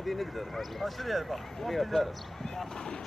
Hadi ne gidelim hadi. Ha şuraya bak. Bunu yaparız.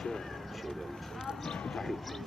Şöyle şeyler için.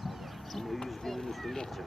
Bunu 100 binin üstünde atacak.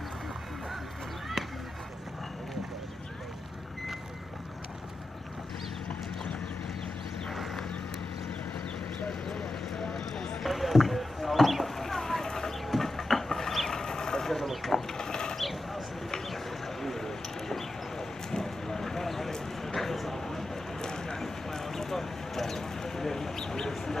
Bir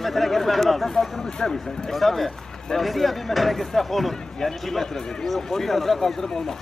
metre girmen lazım. istemiyorsan. E tabi. Ben dedi ya bir metre girsek olur. Yani 2 metre dedi. Yok, 2 metre kaldırıp olmaz.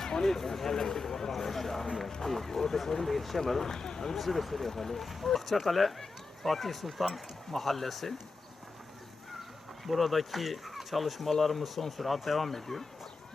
Akçakale Fatih Sultan Mahallesi. Buradaki çalışmalarımız son sürat devam ediyor.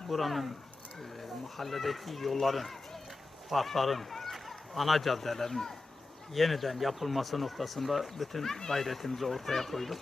Buranın e, mahalledeki yolların, parkların, ana caddelerin yeniden yapılması noktasında bütün gayretimizi ortaya koyduk.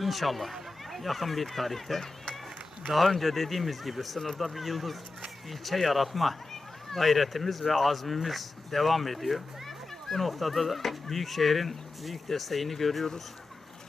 İnşallah yakın bir tarihte daha önce dediğimiz gibi sınırda bir yıldız ilçe yaratma gayretimiz ve azmimiz devam ediyor. Bu noktada da Büyükşehir'in büyük desteğini görüyoruz.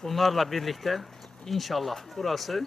Bunlarla birlikte inşallah burası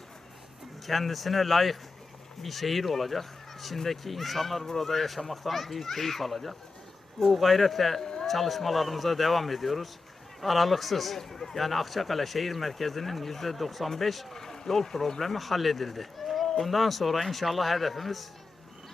kendisine layık bir şehir olacak. İçindeki insanlar burada yaşamaktan büyük keyif alacak. Bu gayretle çalışmalarımıza devam ediyoruz. Aralıksız yani Akçakale şehir merkezinin %95 yol problemi halledildi. Bundan sonra inşallah hedefimiz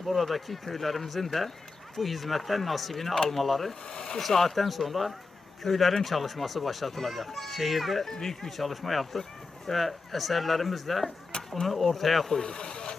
buradaki köylerimizin de bu hizmetten nasibini almaları. Bu saatten sonra köylerin çalışması başlatılacak. Şehirde büyük bir çalışma yaptık ve eserlerimizle bunu ortaya koyduk.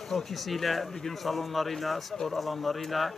Tokisiyle, düğün salonlarıyla, spor alanlarıyla,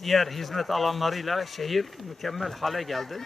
diğer hizmet alanlarıyla şehir mükemmel hale geldi.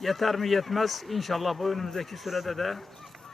Yeter mi yetmez. İnşallah bu önümüzdeki sürede de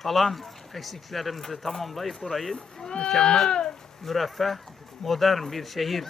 kalan eksiklerimizi tamamlayıp burayı mükemmel, müreffeh, modern bir şehir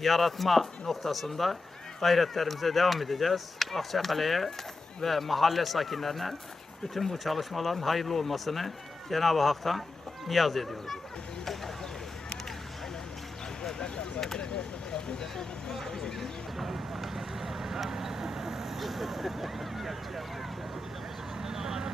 yaratma noktasında gayretlerimize devam edeceğiz. Akçakale'ye ve mahalle sakinlerine bütün bu çalışmaların hayırlı olmasını Cenab-ı Hak'tan niyaz ediyoruz.